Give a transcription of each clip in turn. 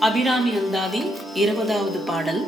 அபிராமி அந்தாதி இருபதாவது பாடல்.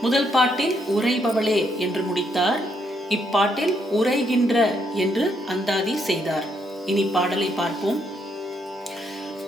முதல் பாட்டில் உரைபவளே என்று முடித்தார். இப்பாட்டில் உரைகின்ற என்று அந்தாதி செய்தார். இனி பாடலை பார்ப்போம்.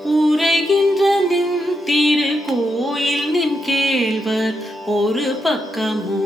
உரைகின்ற நின் திரு கோயில் நின் கேள்வர் ஒரு பக்கமோ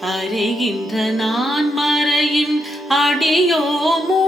அறைகின்ற நான் மறையின் அடியோமோ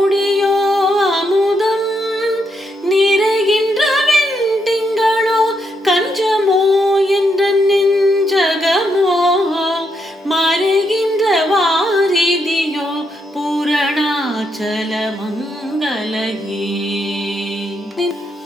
பூரணாச்சல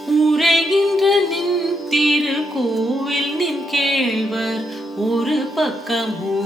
உரைகின்ற நின் திரு கோவில் நின் கேள்வர் ஒரு பக்கமோ?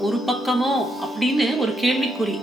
ஒரு பக்கமோ அப்படின்னு ஒரு கேள்விக்குறி.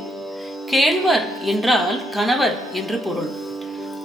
கேழ்வர் என்றால் கணவர் என்று பொருள்.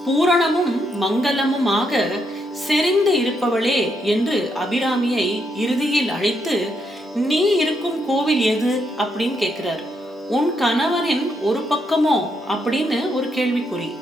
பூரணமும் மங்களமுமாக செறிந்து இருப்பவளே என்று அபிராமியை இறுதியில் அழைத்து நீ இருக்கும் கோவில் எது? அப்படின்னு கேட்கிறார். உன் கணவரின் ஒரு பக்கமோ? அப்படின்னு ஒரு கேள்விக்குறி.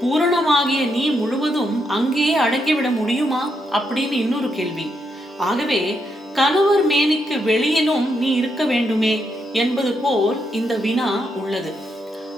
பூரணமாகிய நீ முழுவதும் அங்கேயே அடங்கிவிட முடியுமா? அப்படின்னு இன்னொரு கேள்வி. ஆகவே கணவர் மேனிக்கு வெளியிலும் நீ இருக்க வேண்டுமே என்பது போல் இந்த வினா உள்ளது.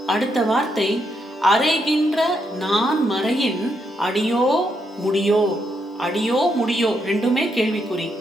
அடுத்த வார்த்தை அறைகின்ற நான் மறையின் அடியோ முடியோ? அடியோ முடியோ? ரெண்டுமே கேள்விக்குறி.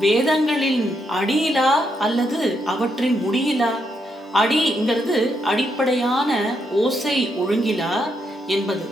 வேதங்களின் அடியிலா அல்லது அவற்றின் முடியிலா? அடிங்கிறது அடிப்படையான ஓசை ஒழுங்கிலா என்பது.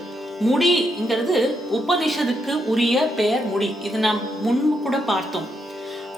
முடிங்கிறது உபனிஷதுக்கு உரிய பெயர் முடி. இது நாம் முன்பு கூட பார்த்தோம்.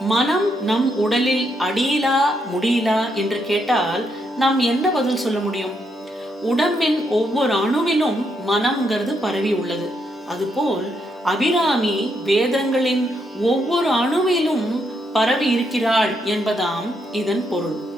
மனம் நம் உடலில் அடியிலா முடியிலா என்று கேட்டால் நாம் என்ன பதில் சொல்ல முடியும்? உடம்பின் ஒவ்வொரு அணுவிலும் மனம்ங்கிறது பரவி உள்ளது. அதுபோல் அபிராமி வேதங்களின் ஒவ்வொரு அணுவிலும் பரவி இருக்கிறாள் என்பதாம் இதன் பொருள்.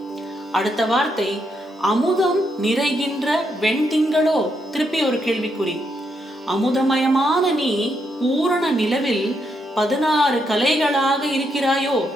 அடுத்த வார்த்தை அமுதம் நிறைகின்ற வெண்திங்களோ? திருப்பி ஒரு கேள்விக்குறி. அமுதமயமான நீ பூரண நிலவில் பதினாறு கலைகளாக இருக்கிறாயோ?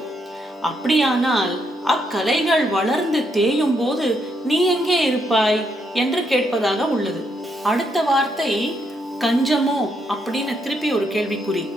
அப்படியானால் அக்கலைகள் வளர்ந்து தேயும் போது நீ எங்கே இருப்பாய்? என்று கேட்பதாக உள்ளது. அடுத்த வார்த்தை கஞ்சமோ? அப்படின்னு திருப்பி ஒரு கேள்விக்குறி.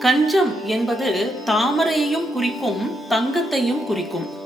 கஞ்சம் என்பது தாமரையையும் குறிக்கும் தங்கத்தையும் குறிக்கும்.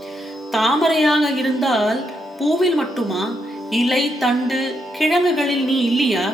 தாமரையாக இருந்தால் பூவில் மட்டுமா? இலை தண்டு கிழங்குகளில் நீ இல்லையா?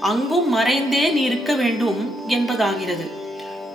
அங்கும் மறைந்தே நீ இருக்க வேண்டும் என்பதாகிறது.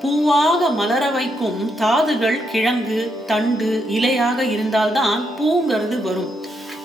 பூவாக மலர வைக்கும் தாதுகள் கிழங்கு தண்டு இலையாக இருந்தால்தான் பூங்கிறது வரும்.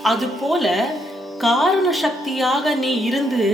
அதுபோல காரண சக்தியாக நீ இருந்து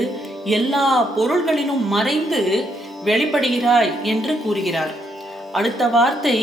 எல்லா பொருள்களிலும் மறைந்து வெளிப்படுகிறாய் என்று கூறுகிறார். அடுத்த வார்த்தை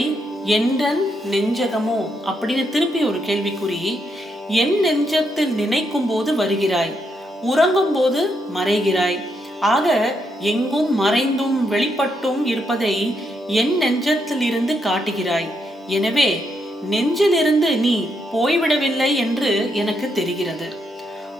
என்றன் நெஞ்சகமோ? அப்படின்னு திருப்பி ஒரு கேள்விக்குறி என் நெஞ்சத்தில் நினைக்கும் போது வருகிறாய் உறங்கும் போது மறைகிறாய். ஆக எங்கும் மறைந்தும் வெளிப்பட்டும் இருப்பதை என் நெஞ்சத்தில் இருந்து காட்டுகிறாய். எனவே நெஞ்சிலிருந்து நீ போய்விடவில்லை என்று எனக்கு தெரிகிறது.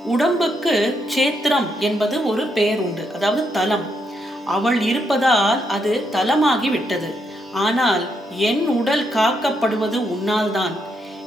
உடம்புக்கு சேத்திரம் என்பது ஒரு பெயர் உண்டு அதாவது தலம். அவள் இருப்பதால் அது தலமாகி விட்டது ஆனால் என் உடல் காக்கப்படுவது உன்னால்தான்.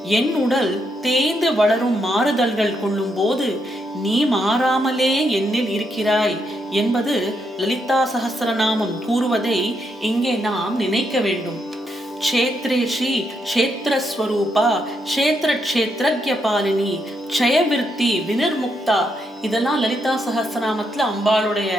என் உடல் தேய்ந்து வளரும் மாறுதல்கள் கொள்ளும் போது நீ மாறாமலே என்னில் இருக்கிறாய் என்பது லலிதா சகசிரநாமம் கூறுவதை இங்கே நாம் நினைக்க வேண்டும். க்ஷேத்ரேஷி க்ஷேத்திரஸ்வரூபா க்ஷேத்திர க்ஷேத்ரஜ பாலினி க்ஷயவிருத்தி வினிர்முக்தா. இதெல்லாம் லலிதா சகசிரநாமத்துல அம்பாளுடைய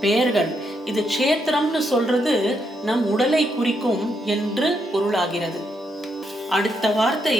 பெயர்கள். இது க்ஷேத்திரம்னு சொல்றது நம் உடலை குறிக்கும் என்று பொருளாகிறது. அடுத்த வார்த்தை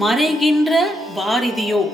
மறைகின்ற வாரிதியோ.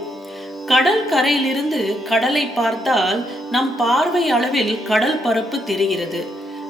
கடல் கரையிலிருந்து கடலை பார்த்தால் நம் பார்வை அளவில் கடல் பரப்பு தெரிகிறது.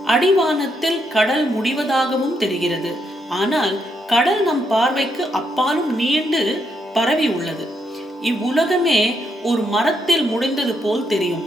அடிவானத்தில் கடல் முடிவதாகவும் தெரிகிறது. ஆனால் கடல் நம் பார்வைக்கு அப்பாலும் நீண்டு பரவி உள்ளது. இவ்வுலகமே ஒரு மரத்தில் முடிந்தது போல் தெரியும்.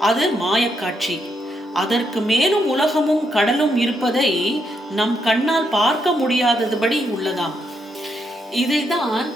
அது மாயக்காட்சி அதற்கு மேலும் உலகமும் கடலும் இருப்பதை நம் கண்ணால் பார்க்க முடியாததுபடி உள்ளதாம். இதைதான்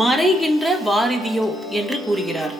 மறைகின்ற வாரிதியோ என்று கூறுகிறார்.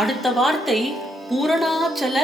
அடுத்த வார்த்தை பூரணாச்சல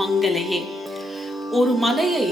மங்கலையே ஒரு மலையை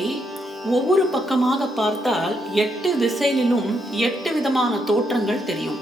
ஒவ்வொரு பக்கமாக பார்த்தால் எட்டு திசையிலும் எட்டு விதமான தோற்றங்கள் தெரியும்.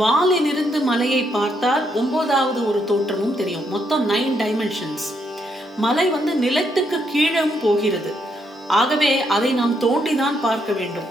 வாலிலிருந்து மலையை பார்த்தால் ஒன்பதாவது ஒரு தோற்றமும் தெரியும். மொத்தம் நைன் டைமென்ஷன்ஸ் மலை வந்து நிலத்துக்கு கீழும் போகிறது. ஆகவே அதை நாம் தோண்டிதான் பார்க்க வேண்டும்.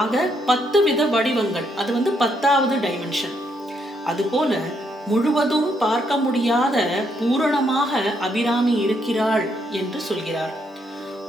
ஆக பத்து வித வடிவங்கள் அது வந்து பத்தாவது டைமென்ஷன் அதுபோல முழுவதும் பார்க்க முடியாத பூரணமாக அபிராமி இருக்கிறாள் என்று சொல்கிறார்.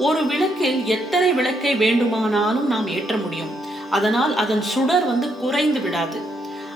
ஒரு விளக்கில் எத்தனை விளக்கை வேண்டுமானாலும் நாம் ஏற்ற முடியும். அதனால் அதன் சுடர் வந்து குறைந்து விடாது.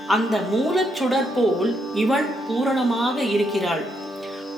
அந்த மூலச் சுடர் போல் இவள் பூரணமாக இருக்கிறாள்.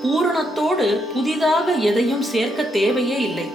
பூரணத்தோடு புதிதாக எதையும் சேர்க்க தேவையே இல்லை.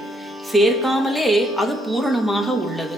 சேர்க்காமலே அது பூரணமாக உள்ளது.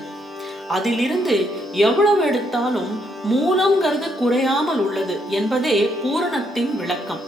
அதிலிருந்து எவ்வளவு எடுத்தாலும் மூலம்ங்கிறது குறையாமல் உள்ளது என்பதே பூரணத்தின் விளக்கம்.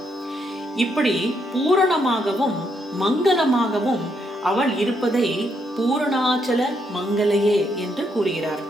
இப்படி பூரணமாகவும் மங்களமாகவும் அவள் இருப்பதை பூரணாச்சல மங்களையே என்று கூறுகிறார்.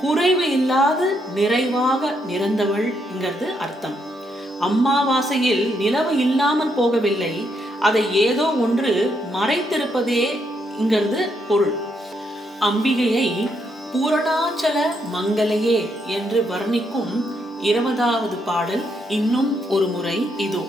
குறைவு இல்லாது நிறைவாக நிறந்தவள்ங்கிறது அர்த்தம். அம்மாவாசையில் நிலவு இல்லாமல் போகவில்லை. அதை ஏதோ ஒன்று மறைத்திருப்பதேங்கிறது பொருள். அம்பிகையை பூரணாச்சல மங்களையே என்று வர்ணிக்கும் இருபதாவது பாடல் இன்னும் ஒரு முறை இதோ.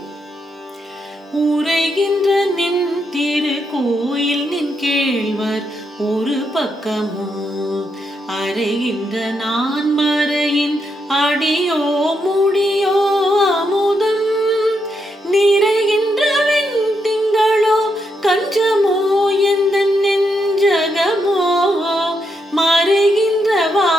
உரைகின்ற நின் திரு கோயில் நின் கேழ்வர் ஒரு பக்கமும் அறைகின்ற நான் மறையின் அடி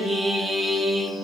மங்களையே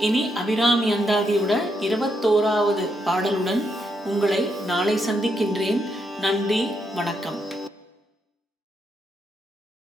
இனி அபிராமி அந்தாதியோட இருபத்தோராவது பாடலுடன் உங்களை நாளை சந்திக்கின்றேன். நன்றி வணக்கம்.